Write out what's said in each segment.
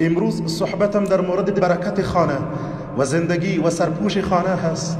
امروز صحبتم در مورد برکت خانه و زندگی و سرپوش خانه هست.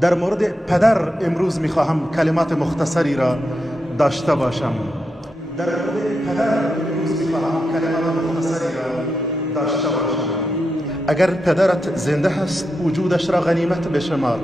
در مورد پدر امروز می‌خواهم کلمات مختصری را داشته باشم. در مورد پدر امروز می‌خواهم کلمات مختصری را داشته باشم. اگر پدرت زنده هست وجودش را غنیمت بشمار.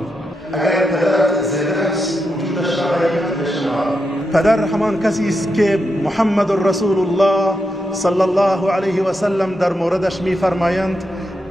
اگر پدرت زنده است وجودش را غنیمت بشمار. پدر همان کسی است که محمد رسول الله صلی الله علیه و سلم در موردش میفرمایند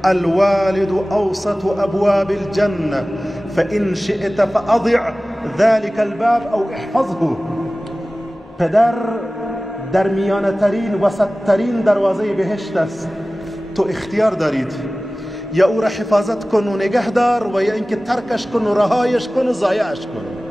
الوالد اوسط ابواب الجنه فان شئت فاضع ذلك الباب أو احفظه پدر در میانه ترین وسط ترین دروازه بهشت است تو اختیار دارید یا أو را حفاظت کن و نگه دار و یا اینکه ترکش کن و رهایش کن و ضایعش کن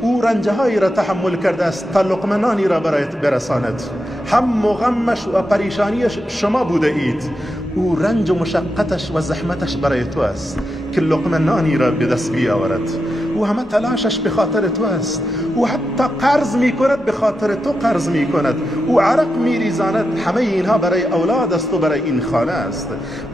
او رنجهایی را تحمل کرده است. تا لقمنانی را برایت برساند. هم و غمش و پریشانیش شما بوده اید. او رنج و مشقتش و زحمتش برای تو است که لقمنانی را به دست بیاورد. او همه تلاشش به خاطر تو است. او حتی قرض می کند به خاطر تو قرض می کند او عرق می ریزاند همه اینها برای اولاد است و برای این خانه است.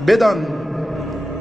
بدان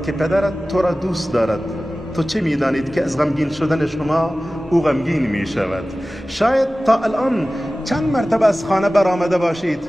که پدرت تو را دوست دارد. تو چه می‌دانید که از غمگین شدن شما او غمگین می شود شاید تا الان چند مرتبه از خانه برآمده باشید.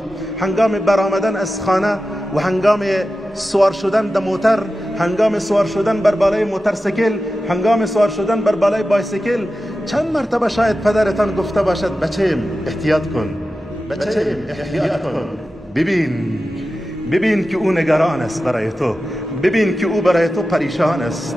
هنگام برآمدن از خانه و هنگام سوار شدن در موتر هنگام سوار شدن بر بالای موترسیکل هنگام سوار شدن بر بالای بایسیکل چند مرتبه شاید پدرتان گفته باشد بچه احتیاط کن؟ بچه احتیاط کن؟ ببین ببین که او نگران است برای تو. ببین که او برای تو پریشان است.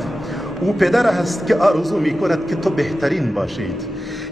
او پدر است که آرزو می کند که تو بهترین باشید.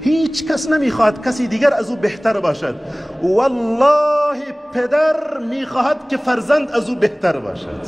هیچ کس نمی‌خواهد کسی دیگر از او بهتر باشد. والله پدر می‌خواهد که فرزند از او بهتر باشد.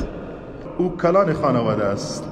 او کلان خانواده است.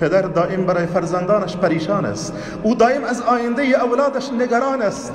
پدر دائم برای فرزندانش پریشان است. او دائم از آینده اولادش نگران است.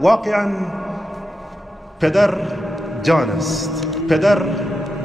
واقعا پدر جان است. پدر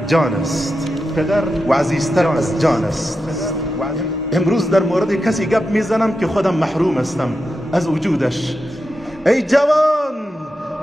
جان است. پدر و عزیزتر از جان است. امروز در مورد کسی گپ می‌زنم که خودم محروم هستم. از وجودش. ای جوان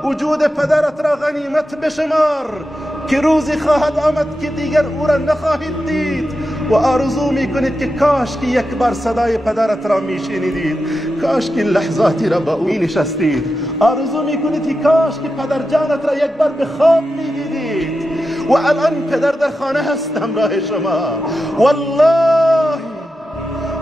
وجود پدرت را غنیمت بشمار که روزی خواهد آمد که دیگر او را نخواهید دید و آرزو می‌کنید که کاش که یک بار صدای پدرت را میشنیدید. کاش که لحظاتی را با او نشستید آرزو می‌کنید که کاش که پدر جانت را یک بار به خواب می‌دیدید. و الان پدر در خانه هست همراه شما. والله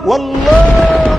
والله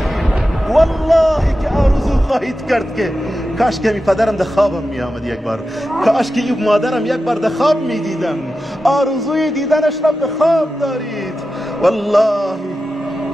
والله که آرزو خواهید کرد که کاش که می پدرم در خوابم می آمد یک بار. کاش که مادرم یک بار در خواب می دیدم آرزوی دیدنش را به خواب دارید. والله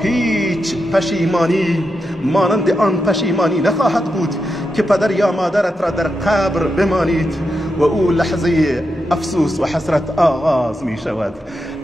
هیچ پشیمانی مانند آن پشیمانی نخواهد بود که پدر یا مادرت را در قبر بمانید و او لحظه افسوس و حسرت آغاز می شود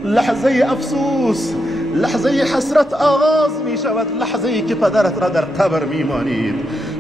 لحظه افسوس لحظه حسرت آغاز می شود. لحظه ای که پدرت را در قبر می مانید.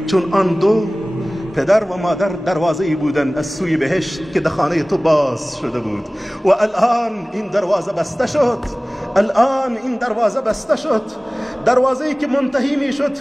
چون آن دو پدر و مادر دروازه ای بودن از سوی بهشت که دخانه تو باز شده بود. و الان این دروازه بسته شد. الان این دروازه بسته شد. دروازه ای که منتهی می شد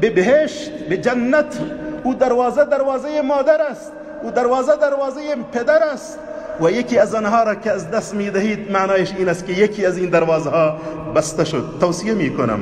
به بهشت به جنت. او دروازه دروازه مادر است. او دروازه دروازه پدر است. و یکی از آنها را که از دست می دهید معنایش این است که یکی از این دروازه ها بسته شد. توصیه می کنم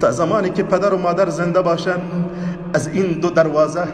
تا زمانی که پدر و مادر زنده باشند از این دو دروازه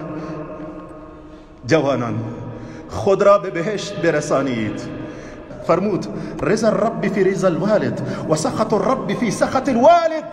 جوانان خود را به بهشت برسانید. فرمود رضا الرب في رضا الوالد و سخط الرب في سخط الوالد.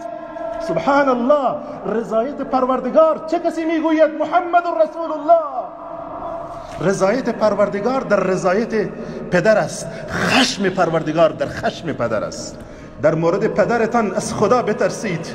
سبحان الله رضایت پروردگار چه کسی می‌گوید؟ محمد رسول الله. رضایت پروردگار در رضایت پدر است. خشم پروردگار در خشم پدر است. در مورد پدرتان از خدا بترسید.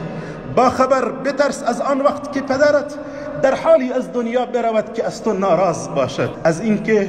با خبر بترس از آن وقت که پدرت در حالی از دنیا برود که از تو ناراض باشد. از اینکه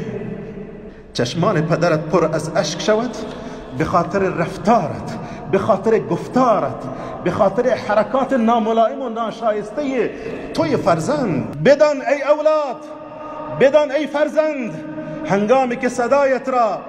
چشمان پدرت پر از اشک شود به خاطر رفتارت به خاطر گفتارت به خاطر حرکات ناملائم و ناشایسته توی فرزند بدان ای اولاد! بدان ای فرزند هنگامی که صدایت را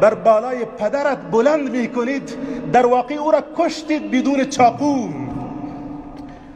بر بالای پدرت بلند می کنید در واقع او را کشتید بدون چاقو.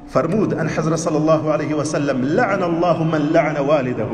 فرمود ان حضرت صلی الله علیه و سلم لعن الله من لعن والده.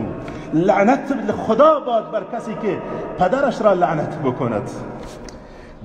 لعنت خدا باد بر کسی که پدرش را لعنت بکند.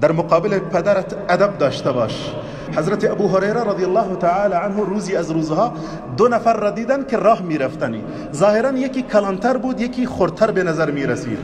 در مقابل پدرت ادب داشته باش. حضرت ابو هریره رضی الله تعالی عنه روزی از روزها دو نفر را دیدن که راه میرفتنی. ظاهرا یکی کلانتر بود یکی خورتر به نظر می رسید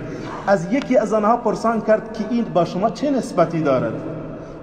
از یکی از آنها پرسان کرد که این با شما چه نسبتی دارد؟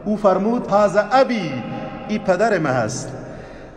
او فرمود هذا ابی ای پدر ما هست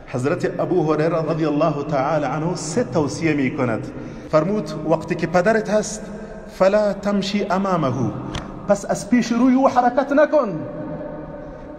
حضرت ابو هریره رضی الله تعالی عنه سه توصیه می کند فرمود وقتی که پدرت هست فلا تمشی امامه. پس از پیش روی او حرکت نکن.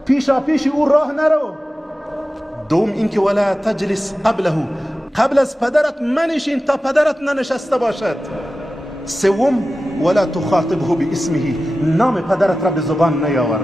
پیشا پیش أو راه نرو. دوم اینکه ولا تجلس قبله. قبل از پدرت منشین تا پدرت ننشسته باشد. سوم ولا تخاطبه به اسمه نام پدرت را به زبان نیاور.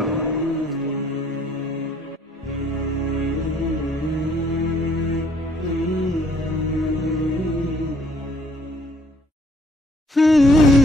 Hmm.